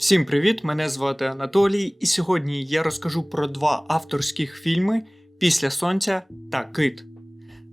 Всім привіт! Мене звати Анатолій, і сьогодні я розкажу про два авторських фільми Після Сонця та Кит.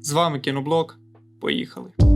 З вами кіноблог. Поїхали!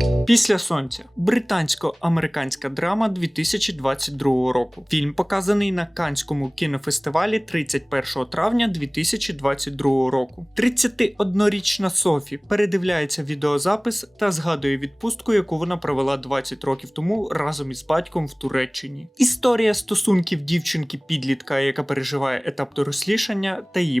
Після сонця британсько-американська драма 2022 року. Фільм показаний на Канському кінофестивалі 31 травня 2022 року. 31-річна Софі передивляється відеозапис та згадує відпустку, яку вона провела 20 років тому разом із батьком в Туреччині. Історія стосунків дівчинки-підлітка, яка переживає етап дорослішання, та її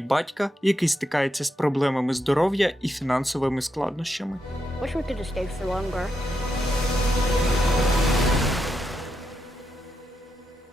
батька, який стикається з проблемами здоров'я і фінансовими складнощами. Wish we could have stayed for longer.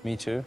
Me too.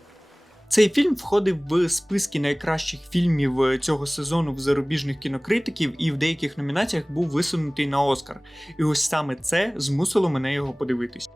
Цей фільм входив в списки найкращих фільмів е, цього сезону в зарубіжних кінокритиків і в деяких номінаціях був висунутий на Оскар. І ось саме це змусило мене його подивитись.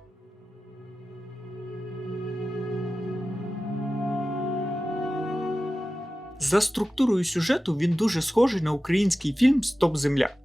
За структурою сюжету він дуже схожий на український фільм Стоп Земля.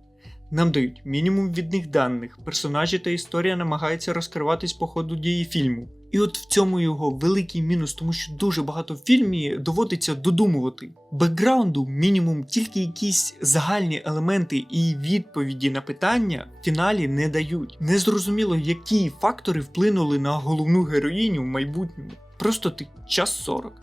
Нам дають мінімум відних даних, персонажі та історія намагаються розкриватись по ходу дії фільму. І от в цьому його великий мінус, тому що дуже багато в фільмі доводиться додумувати. Бекграунду мінімум тільки якісь загальні елементи і відповіді на питання в фіналі не дають. Незрозуміло, які фактори вплинули на головну героїню в майбутньому. Просто ти час 40.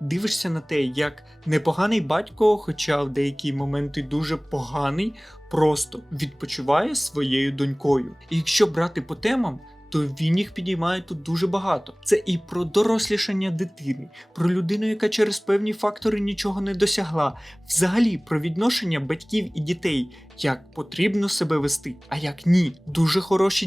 Дивишся на те, як непоганий батько, хоча в деякі моменти дуже поганий, просто відпочиває своєю донькою. І якщо брати по темам, то він їх підіймає тут дуже багато. Це і про дорослішання дитини, про людину, яка через певні фактори нічого не досягла, взагалі про відношення батьків і дітей, як потрібно себе вести, а як ні. Дуже хороші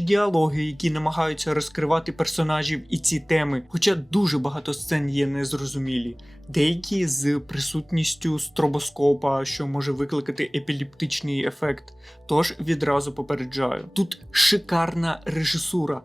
діалоги, які намагаються розкривати персонажів і ці теми, хоча дуже багато сцен є незрозумілі. Деякі з присутністю стробоскопа, що може викликати епіліптичний ефект. Тож відразу попереджаю. Тут шикарна режисура.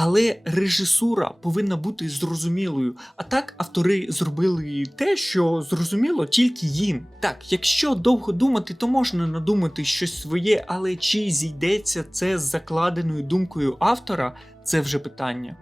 Але режисура повинна бути зрозумілою. А так автори зробили те, що зрозуміло тільки їм. Так, якщо довго думати, то можна надумати щось своє, але чи зійдеться це з закладеною думкою автора, це вже питання.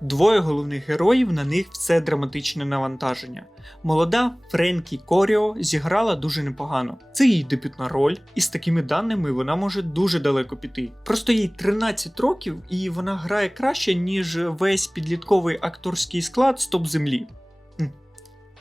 Двоє головних героїв на них все драматичне навантаження. Молода Френкі Коріо зіграла дуже непогано. Це її дебютна роль, і з такими даними вона може дуже далеко піти. Просто їй 13 років, і вона грає краще, ніж весь підлітковий акторський склад Стоп землі.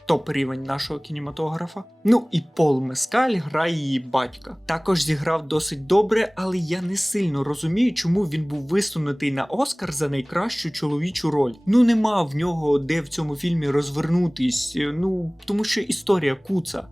Топ рівень нашого кінематографа. Ну і Пол Мескаль грає її батька. Також зіграв досить добре, але я не сильно розумію, чому він був висунутий на Оскар за найкращу чоловічу роль. Ну нема в нього де в цьому фільмі розвернутись, е, ну тому що історія куца.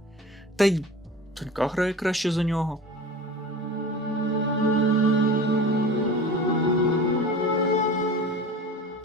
Та й донька грає краще за нього.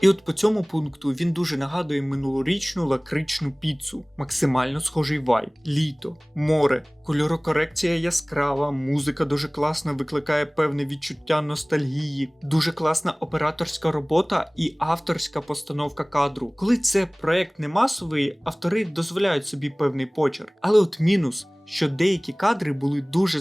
І от по цьому пункту він дуже нагадує минулорічну лакричну піцу, максимально схожий вайб, літо, море, кольорокорекція яскрава, музика дуже класна, викликає певне відчуття ностальгії, дуже класна операторська робота і авторська постановка кадру. Коли це проект не масовий, автори дозволяють собі певний почерк. Але от мінус що деякі кадри були дуже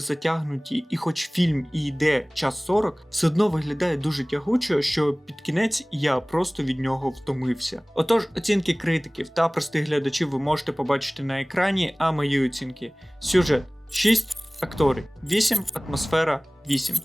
затягнуті, і хоч фільм і йде час 40, все одно виглядає дуже тягуче, що під кінець я просто від нього втомився. Отож, оцінки критиків та простих глядачів ви можете побачити на екрані, а мої оцінки: сюжет 6, актори 8, атмосфера 8.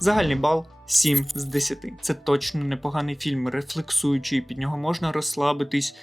Загальний бал 7 з 10. Це точно непоганий фільм, рефлексуючий, під нього можна розслабитись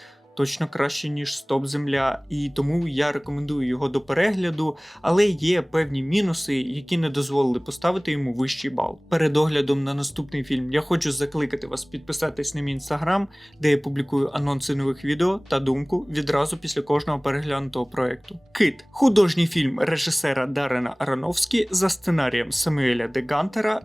точно краще, ніж Стоп Земля, і тому я рекомендую його до перегляду, але є певні мінуси, які не дозволили поставити йому вищий бал. Перед оглядом на наступний фільм я хочу закликати вас підписатись на мій інстаграм, де я публікую анонси нових відео та думку відразу після кожного переглянутого проекту. Кит художній фільм режисера Дарена Аронофскі за сценарієм Самуеля де Гантера,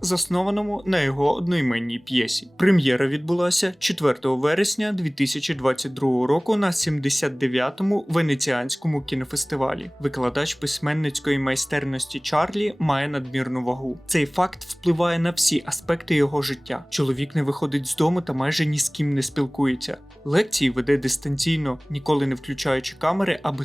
заснованому на його одноіменній п'єсі. Прем'єра відбулася 4 вересня 2022 року року на 79-му венеціанському кінофестивалі. Викладач письменницької майстерності Чарлі має надмірну вагу. Цей факт впливає на всі аспекти його життя. Чоловік не виходить з дому та майже ні з ким не спілкується. Лекції веде дистанційно, ніколи не включаючи камери, аби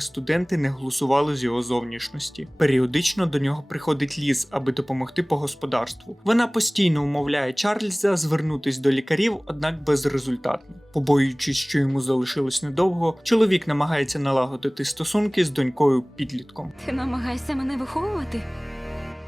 студенти не глусували з його зовнішності. Періодично до нього приходить ліз, аби допомогти по господарству. Вона постійно умовляє Чарльза звернутись до лікарів, однак безрезультатно. Побоюючись, що йому залишилось недовго, чоловік намагається налагодити стосунки з донькою підлітком. Ти намагаєшся мене виховувати?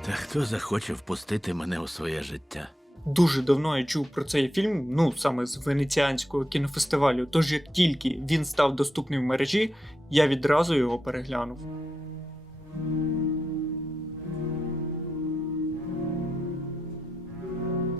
Та хто захоче впустити мене у своє життя? Дуже давно я чув про цей фільм, ну саме з венеціанського кінофестивалю. Тож як тільки він став доступний в мережі, я відразу його переглянув.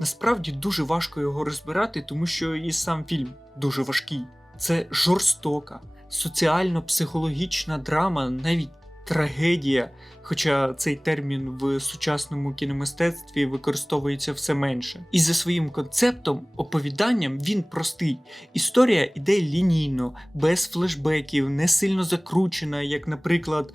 Насправді дуже важко його розбирати, тому що і сам фільм дуже важкий. Це жорстока, соціально-психологічна драма, навіть трагедія. Хоча цей термін в сучасному кіномистецтві використовується все менше. І за своїм концептом, оповіданням він простий. Історія іде лінійно, без флешбеків, не сильно закручена, як, наприклад,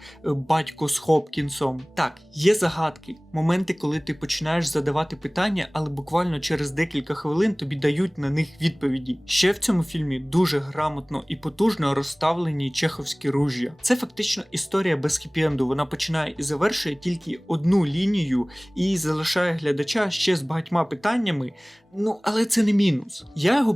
батько з Хопкінсом. Так, є загадки, моменти, коли ти починаєш задавати питання, але буквально через декілька хвилин тобі дають на них відповіді. Ще в цьому фільмі дуже грамотно і потужно розставлені чеховські ружжя. Це фактично історія без хіпі-енду. Вона починає і завершує тільки одну лінію і залишає глядача ще з багатьма питаннями. Ну, але це не мінус. Я його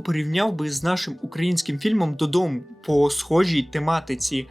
порівняв би з нашим українським фільмом додому по схожій тематиці.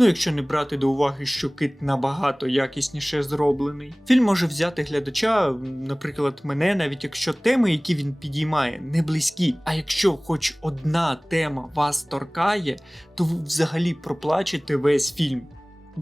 Ну, якщо не брати до уваги, що кит набагато якісніше зроблений. Фільм може взяти глядача, наприклад, мене, навіть якщо теми, які він підіймає, не близькі. А якщо хоч одна тема вас торкає, то ви взагалі проплачете весь фільм.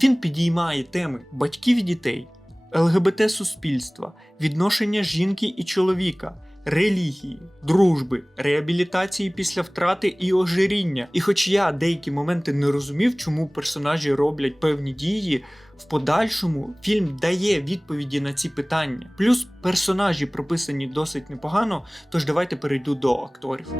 Він підіймає теми батьків і дітей, ЛГБТ суспільства, відношення жінки і чоловіка, релігії, дружби, реабілітації після втрати і ожиріння. І хоч я деякі моменти не розумів, чому персонажі роблять певні дії, в подальшому фільм дає відповіді на ці питання. Плюс персонажі прописані досить непогано, тож давайте перейду до акторів.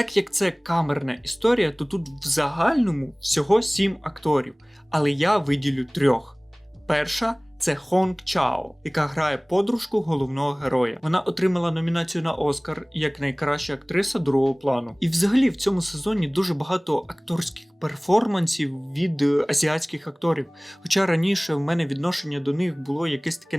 Так як це камерна історія, то тут в загальному всього сім акторів, але я виділю трьох. Перша це Хонг Чао, яка грає подружку головного героя. Вона отримала номінацію на Оскар як найкраща актриса другого плану. І взагалі в цьому сезоні дуже багато акторських перформансів від е, азіатських акторів. Хоча раніше в мене відношення до них було якесь таке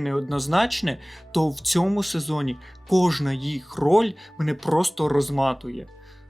неоднозначне, то в цьому сезоні кожна їх роль мене просто розматує.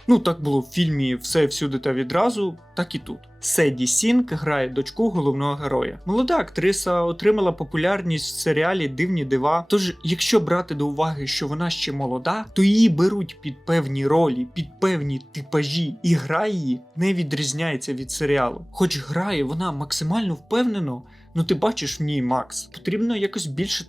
Ну, так було в фільмі Все всюди та відразу, так і тут. Седі Сінк грає дочку головного героя. Молода актриса отримала популярність в серіалі Дивні дива. Тож, якщо брати до уваги, що вона ще молода, то її беруть під певні ролі, під певні типажі, і гра її не відрізняється від серіалу. Хоч грає вона максимально впевнено. Ну, ти бачиш в ній Макс. Потрібно якось більше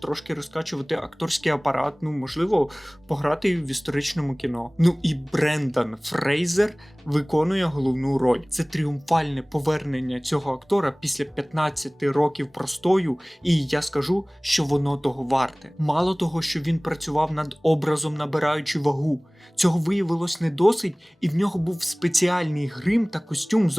трошки розкачувати акторський апарат, ну можливо, пограти в історичному кіно. Ну і Брендан Фрейзер виконує головну роль. Це тріумфальне повернення цього актора після 15 років простою, і я скажу, що воно того варте. Мало того, що він працював над образом, набираючи вагу. Цього виявилось не досить, і в нього був спеціальний грим та костюм з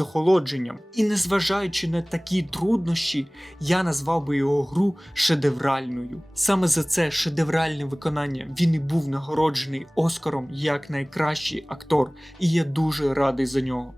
охолодженням. І незважаючи на такі труднощі, я назвав би його гру шедевральною. Саме за це шедевральне виконання він і був нагороджений Оскаром як найкращий актор, і я дуже радий за нього.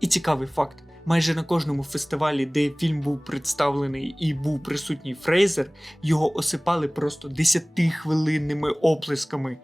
І цікавий факт. Майже на кожному фестивалі, де фільм був представлений і був присутній Фрейзер, його осипали просто 10-хвилинними оплесками.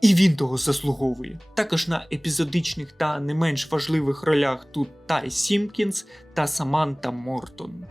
І він того заслуговує. Також на епізодичних та не менш важливих ролях тут Тай Сімкінс та Саманта Мортон.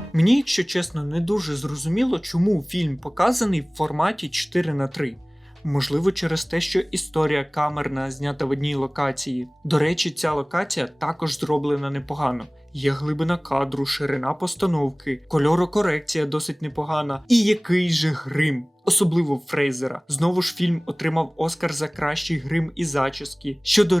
Мені, якщо чесно, не дуже зрозуміло, чому фільм показаний в форматі 4 на 3 Можливо, через те, що історія камерна знята в одній локації. До речі, ця локація також зроблена непогано. Є глибина кадру, ширина постановки, кольорокорекція досить непогана. І який же грим, особливо Фрейзера. Знову ж фільм отримав Оскар за кращий грим і зачіски. Щодо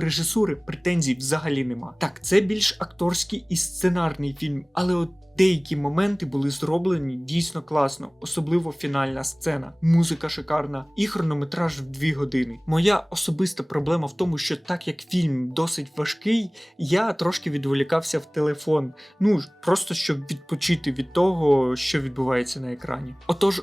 режисури, претензій взагалі нема. Так, це більш акторський і сценарний фільм, але от Деякі моменти були зроблені дійсно класно, особливо фінальна сцена, музика шикарна і хронометраж в 2 години. Моя особиста проблема в тому, що так як фільм досить важкий, я трошки відволікався в телефон. Ну просто щоб відпочити від того, що відбувається на екрані. Отож,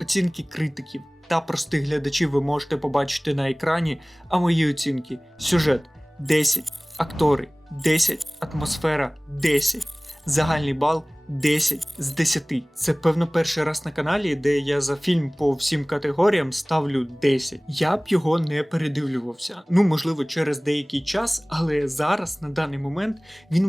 оцінки критиків та простих глядачів ви можете побачити на екрані, а мої оцінки: сюжет 10, актори 10, атмосфера 10, загальний бал 10 з 10. Це певно перший раз на каналі, де я за фільм по всім категоріям ставлю 10. Я б його не передивлювався. Ну, можливо, через деякий час, але зараз, на даний момент, він у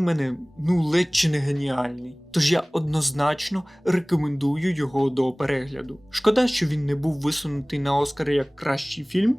мене ну ледь чи не геніальний. Тож я однозначно рекомендую його до перегляду. Шкода, що він не був висунутий на Оскар як кращий фільм,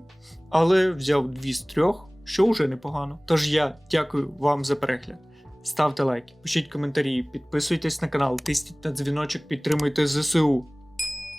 але взяв дві з трьох, що вже непогано. Тож я дякую вам за перегляд. Ставте лайки, пишіть коментарі, підписуйтесь на канал, тисніть на дзвіночок, підтримуйте ЗСУ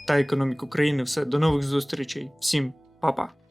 та економіку країни. Все, до нових зустрічей. Всім па-па.